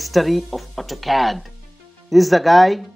History of AutoCAD. This is the guy,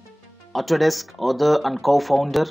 Autodesk author and co-founder.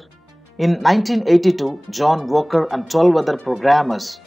In 1982, John Walker and 12 other programmers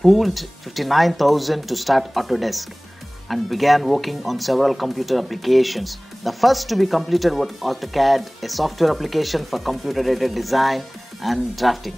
pooled 59,000 to start Autodesk and began working on several computer applications. The first to be completed was AutoCAD, a software application for computer-aided design and drafting.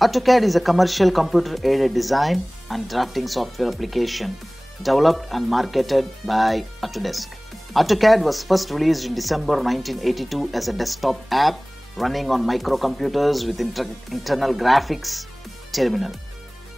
AutoCAD is a commercial computer-aided design and drafting software application developed and marketed by Autodesk. AutoCAD was first released in December 1982 as a desktop app running on microcomputers with inter internal graphics terminal.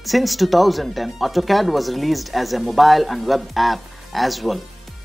Since 2010, AutoCAD was released as a mobile and web app as well,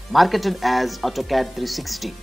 marketed as AutoCAD 360.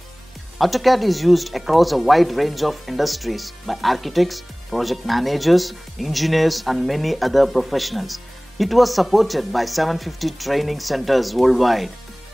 AutoCAD is used across a wide range of industries by architects, project managers, engineers and many other professionals. It was supported by 750 training centers worldwide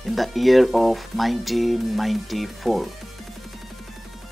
in the year of 1994.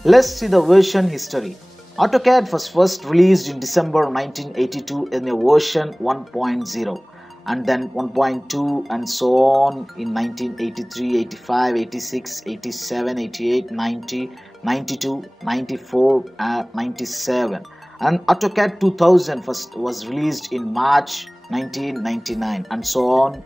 Let's see the version history. AutoCAD was first released in December 1982 in a version 1.0 and then 1.2 and so on in 1983, 85, 86, 87, 88, 90, 92, 94, and 97. And AutoCAD 2000 first was released in March 1999 and so on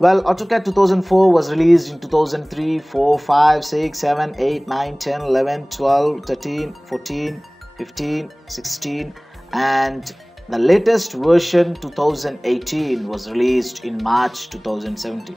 well, AutoCAD 2004 was released in 2003, 4, 5, 6, 7, 8, 9, 10, 11, 12, 13, 14, 15, 16 and the latest version 2018 was released in March 2017.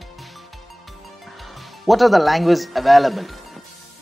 What are the languages available?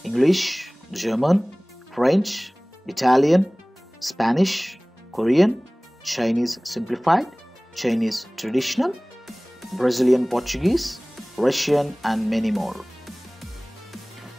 English, German, French, Italian, Spanish, Korean, Chinese simplified, Chinese traditional, Brazilian Portuguese, Russian and many more.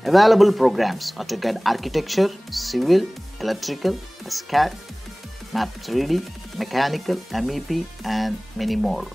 Available programs are AutoCAD Architecture, Civil, Electrical, SCAD, Map 3D, Mechanical, MEP and many more.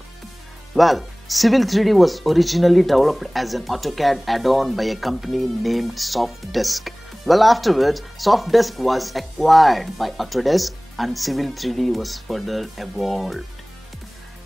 Well, Civil 3D was originally developed as an AutoCAD add-on by a company named Softdesk. Well afterwards, Softdesk was acquired by Autodesk and Civil 3D was further evolved.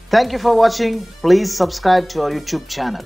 Thank you for watching. Please subscribe to our YouTube channel.